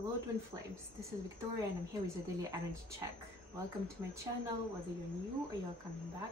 Hello Twin Flames, this is Victoria and I'm here with a daily energy check. Welcome to my channel, whether you're new or you're coming back.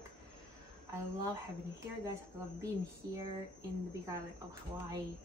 I love having you here guys, I love being here in the big island of Hawaii.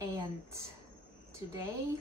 And today,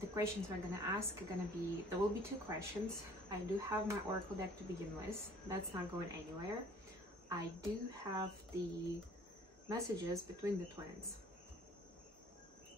the questions we're gonna ask are gonna be, there will be two questions. I do have my Oracle deck to begin with, that's not going anywhere. I do have the messages between the twins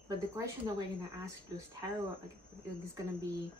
but the question that we're gonna ask this tarot is gonna be,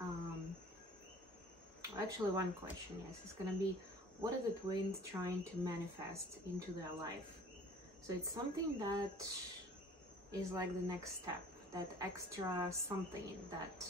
um, actually one question, yes, it's gonna be, what are the twins trying to manifest into their life? So it's something that is like the next step, that extra something that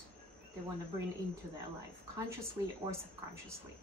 they want to bring into their life, consciously or subconsciously.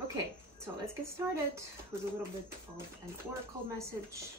Okay, so let's get started with a little bit of an oracle message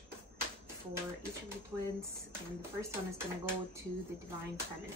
for each of the twins and the first one is going to go to the divine feminine.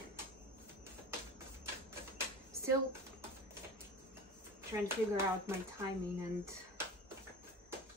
Still trying to figure out my timing and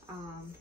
um,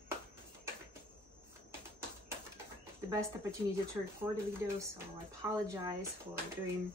the best opportunity to record a video so I apologize for doing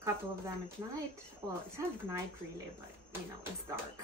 a couple of them at night. Well it's not at night really but you know it's dark.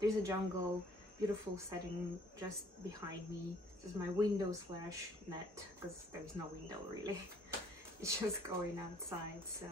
There's a jungle beautiful setting just behind me this is my window slash net because there's no window really. it's just going outside. So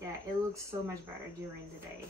yeah, it looks so much better during the day.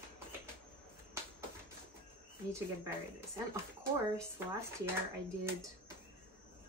I need to get better at this. And of course, last year I did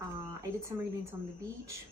uh, I did some readings on the beach,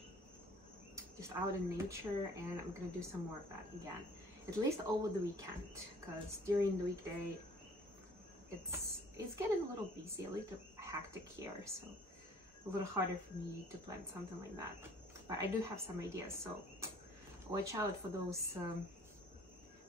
just out in nature, and I'm gonna do some more of that again. At least over the weekend, because during the weekday, it's it's getting a little busy, a little hectic here, so a little harder for me to plan something like that. But I do have some ideas, so watch out for those um,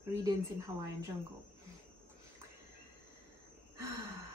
readings in Hawaiian jungle.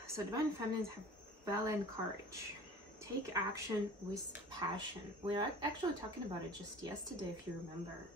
so divine feminines have valor and courage. Take action with passion. We are actually talking about it just yesterday, if you remember,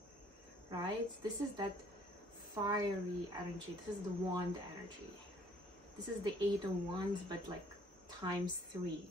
right? This is that fiery energy. This is the wand energy. This is the eight of wands, but like times three.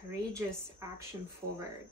Courageous action forward.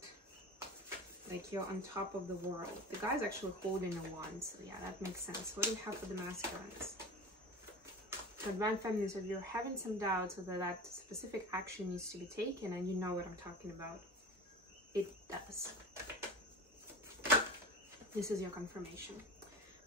Like you're on top of the world. The guy's actually holding a wand so yeah that makes sense. What do we have for the masculines for divine feminines if you're having some doubts whether that specific action needs to be taken and you know what i'm talking about it does. This is your confirmation.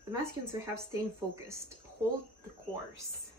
The masculines who have staying focused hold the course.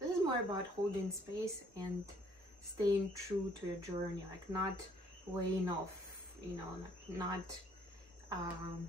This is more about holding space and staying true to your journey like not weighing off you know not um,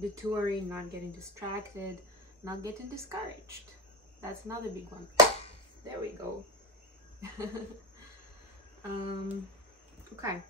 detouring not getting distracted not getting discouraged. That's another big one. There we go. Um, okay.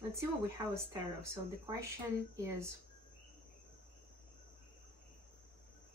Let's see what we have with tarot. So the question is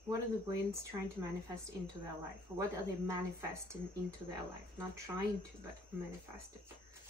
what are the winds trying to manifest into their life? What are they manifesting into their life? Not trying to, but manifesting.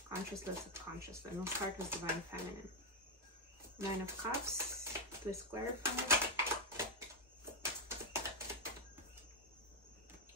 Consciously, subconsciously. And we'll start Divine Feminine. Nine of Cups. Please clarify.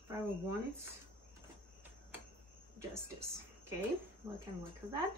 Five of Wands. Justice. Okay, we can work with that.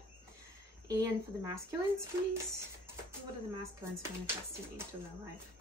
And for the masculines, please. What are the masculines manifesting into their life?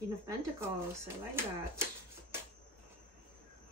King of Pentacles, I like that.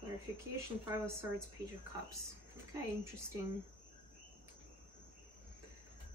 Clarification, Five of Swords, Page of Cups. Okay, interesting.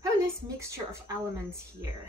Have a nice mixture of elements here.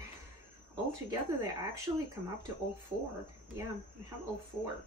All together, they actually come up to all four. Yeah, I have all four.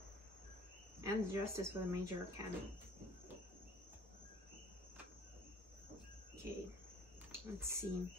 And Justice with a major arcana. Okay, let's see.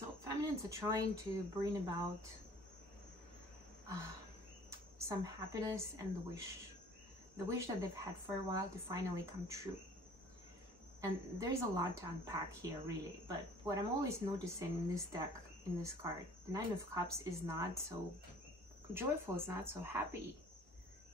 So feminines are trying to bring about uh, some happiness and the wish, the wish that they've had for a while to finally come true. And there's a lot to unpack here, really. But what I'm always noticing in this deck, in this card, the Nine of Cups is not so joyful, it's not so happy.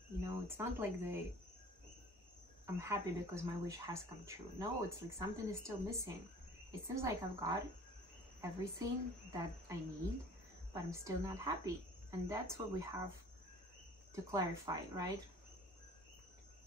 You know, it's not like they, I'm happy because my wish has come true. No, it's like something is still missing. It seems like I've got everything that I need, but I'm still not happy. And that's what we have to clarify, right?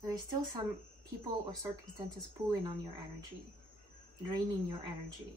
there's still some people or circumstances pulling on your energy, draining your energy,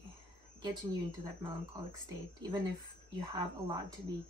getting you into that melancholic state, even if you have a lot to be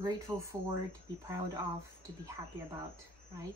grateful for, to be proud of, to be happy about, right?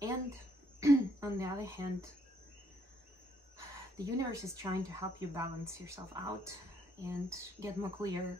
And on the other hand, the universe is trying to help you balance yourself out and get more clear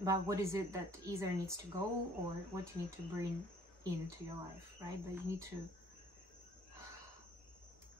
about what is it that either needs to go or what you need to bring into your life, right? But you need to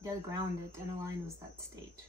get grounded and align with that state.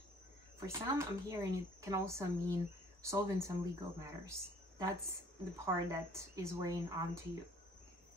For some, I'm hearing it can also mean solving some legal matters. That's the part that is weighing onto you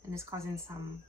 and is causing some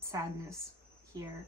sadness here.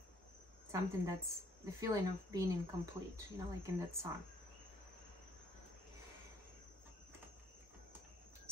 Something that's the feeling of being incomplete, you know, like in that song.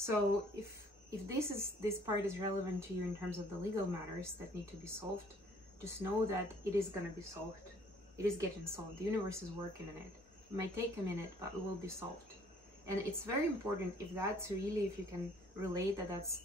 So if if this is this part is relevant to you in terms of the legal matters that need to be solved, just know that it is gonna be solved. It is getting solved. The universe is working on it. It might take a minute, but it will be solved. And it's very important if that's really if you can relate that that's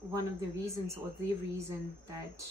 one of the reasons or the reason that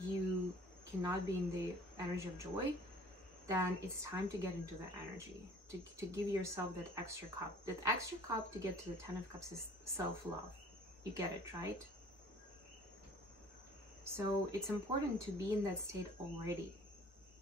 you cannot be in the energy of joy, then it's time to get into that energy, to, to give yourself that extra cup. That extra cup to get to the Ten of Cups is self-love. You get it, right? So it's important to be in that state already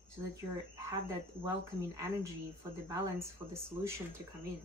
so that you have that welcoming energy for the balance, for the solution to come in.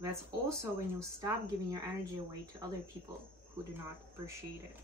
That's also when you stop giving your energy away to other people who do not appreciate it.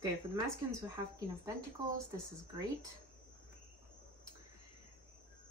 Okay, for the masculines we have King of Pentacles. This is great.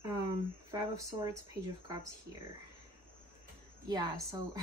Um, Five of Swords, Page of Cups here. Yeah, so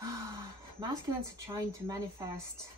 masculines are trying to manifest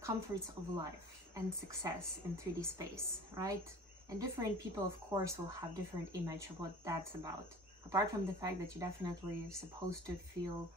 comforts of life and success in 3D space, right? And different people, of course, will have different image of what that's about. Apart from the fact that you're definitely supposed to feel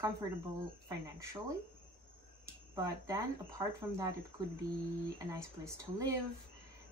comfortable financially, but then apart from that, it could be a nice place to live,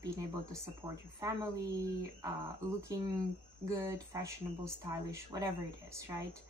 being able to support your family, uh, looking good, fashionable, stylish, whatever it is, right?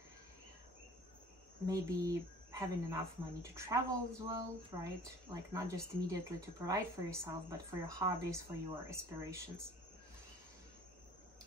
Maybe having enough money to travel as well, right? Like not just immediately to provide for yourself, but for your hobbies, for your aspirations.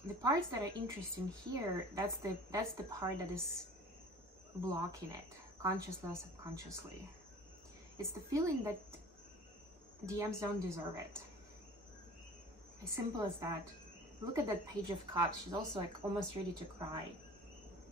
The parts that are interesting here, that's the that's the part that is blocking it, consciously or subconsciously. It's the feeling that DMs don't deserve it. As simple as that. Look at that page of cups. She's also like almost ready to cry.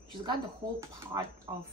She's got the whole pot of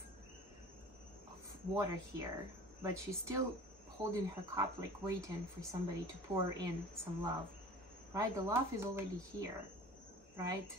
of water here, but she's still holding her cup like waiting for somebody to pour in some love, right? The love is already here, right?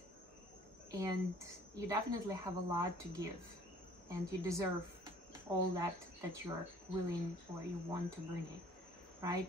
And you definitely have a lot to give and you deserve all that that you're willing or you want to bring in, right?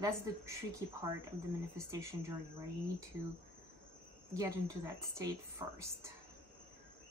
That's the tricky part of the manifestation journey where you need to get into that state first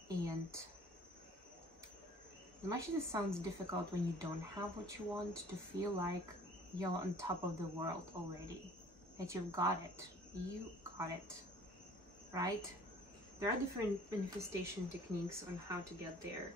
and as much as it sounds difficult when you don't have what you want to feel like you're on top of the world already, that you've got it, you got it, right? There are different manifestation techniques on how to get there.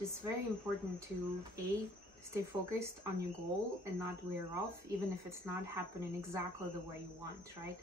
It's very important to A, stay focused on your goal and not wear off, even if it's not happening exactly the way you want, right?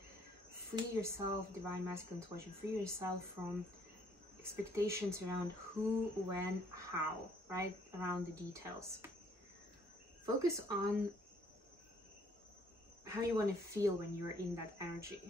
Free yourself, Divine Masculine Intuition, free yourself from expectations around who, when, how, right? Around the details. Focus on how you want to feel when you're in that energy.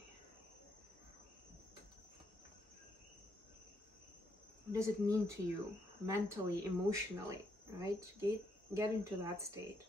What does it mean to you mentally, emotionally, right? Get, get into that state.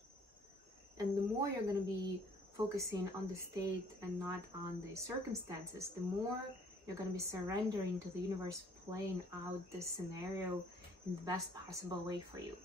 And the more you're going to be focusing on the state and not on the circumstances, the more you're going to be surrendering to the universe playing out this scenario in the best possible way for you,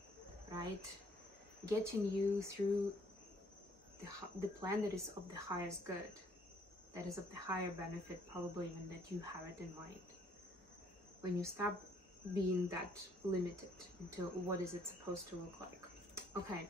right? Getting you through the, the plan that is of the highest good, that is of the higher benefit, probably even that you have it in mind. When you stop being that limited into what is it supposed to look like. Okay,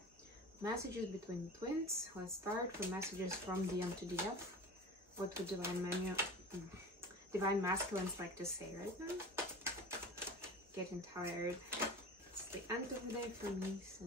messages between twins. Let's start with messages from DM to DF. What would divine menu? Mm, divine masculines like to say right now. Getting tired. It's the end of the Friday for me, so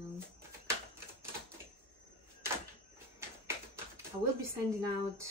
I will be sending out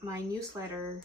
my newsletter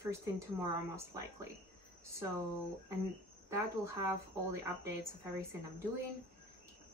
first thing tomorrow most likely so and that will have all the updates of everything I'm doing.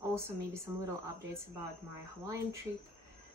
Also maybe some little updates about my Hawaiian trip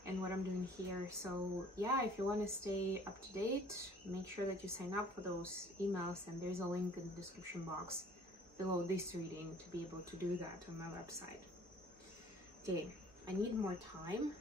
and what I'm doing here. So yeah if you want to stay up to date make sure that you sign up for those emails and there's a link in the description box below this reading to be able to do that on my website. Okay I need more time.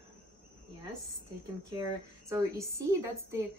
Yes taking care. So you see that's the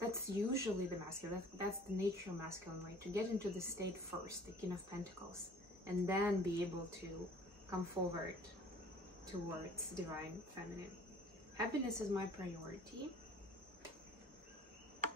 that's usually the masculine that's the natural masculine way to get into the state first the king of pentacles and then be able to come forward towards divine feminine. Happiness is my priority. I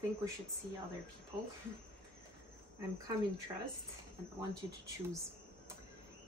think we should see other people. I'm coming trust and want you to choose.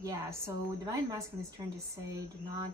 Yeah so divine masculine is trying to say do not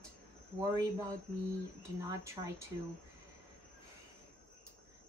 worry about me do not try to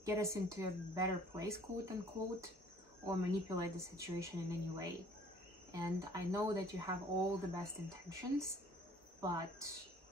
get us into a better place quote unquote or manipulate the situation in any way. And i know that you have all the best intentions but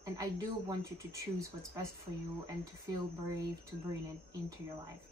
and i do want you to choose what's best for you and to feel brave to bring it into your life.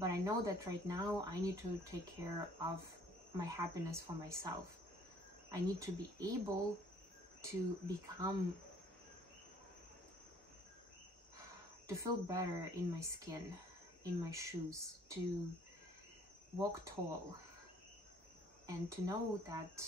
But i know that right now i need to take care of my happiness for myself. I need to be able to become to feel better in my skin, in my shoes, to walk tall and to know that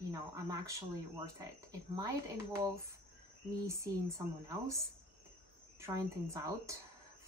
you know I'm actually worth it. It might involve me seeing someone else, trying things out,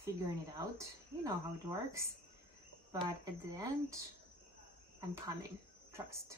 figuring it out. You know how it works. But at the end, I'm coming. Trust.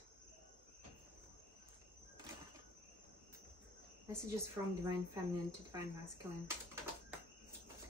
Messages from Divine Feminine to Divine Masculine.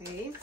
Okay.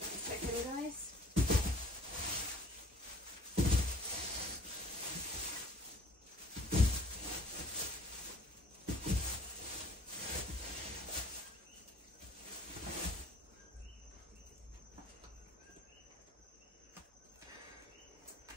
Second, guys.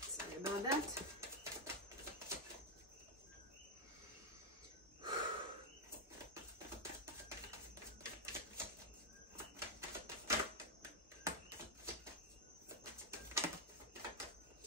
Sorry about that.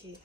Okay.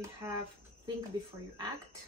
We have think before you act.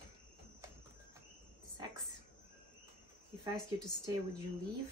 Sex. If I ask you to stay, would you leave?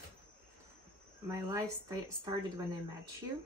My life sta- started when I met you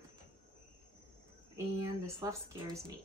and this love scares me.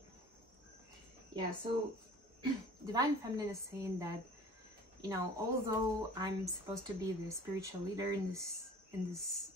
Yeah, so Divine Feminine is saying that, you know, although I'm supposed to be the spiritual leader in this in this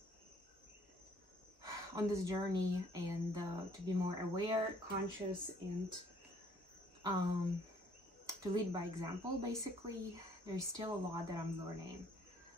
on this journey and uh, to be more aware, conscious, and um, to lead by example, basically, there's still a lot that I'm learning.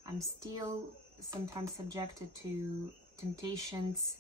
I'm still sometimes subjected to temptations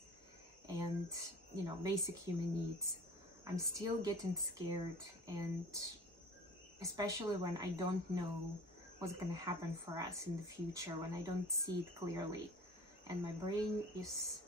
and you know basic human needs i'm still getting scared and especially when i don't know what's going to happen for us in the future when i don't see it clearly and my brain is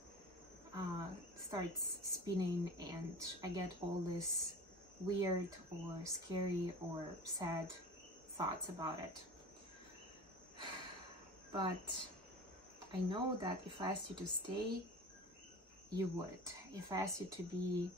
uh, starts spinning and i get all this weird or scary or sad thoughts about it. But i know that if i asked you to stay you would if i asked you to be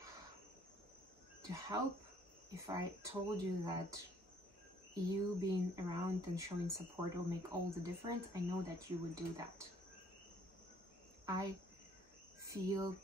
to help if i told you that you being around and showing support will make all the difference i know that you would do that. I feel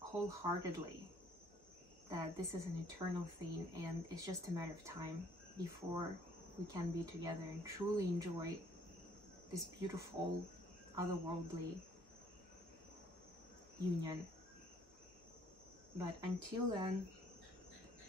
wholeheartedly that this is an eternal thing and it's just a matter of time before we can be together and truly enjoy this beautiful otherworldly union. But until then,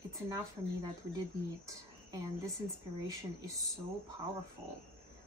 it's enough for me that we did meet, and this inspiration is so powerful.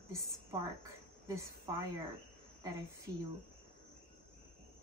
This spark, this fire that I feel,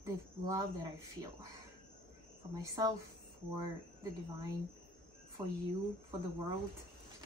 the love that I feel for myself, for the divine, for you, for the world,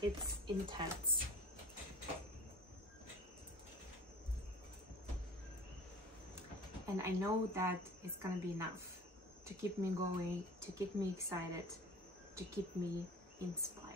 it's intense. And I know that it's gonna be enough to keep me going, to keep me excited, to keep me inspired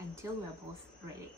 until we are both ready.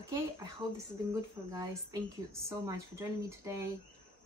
Okay, I hope this has been good for you guys. Thank you so much for joining me today.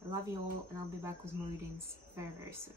I love you all, and I'll be back with more readings very, very soon.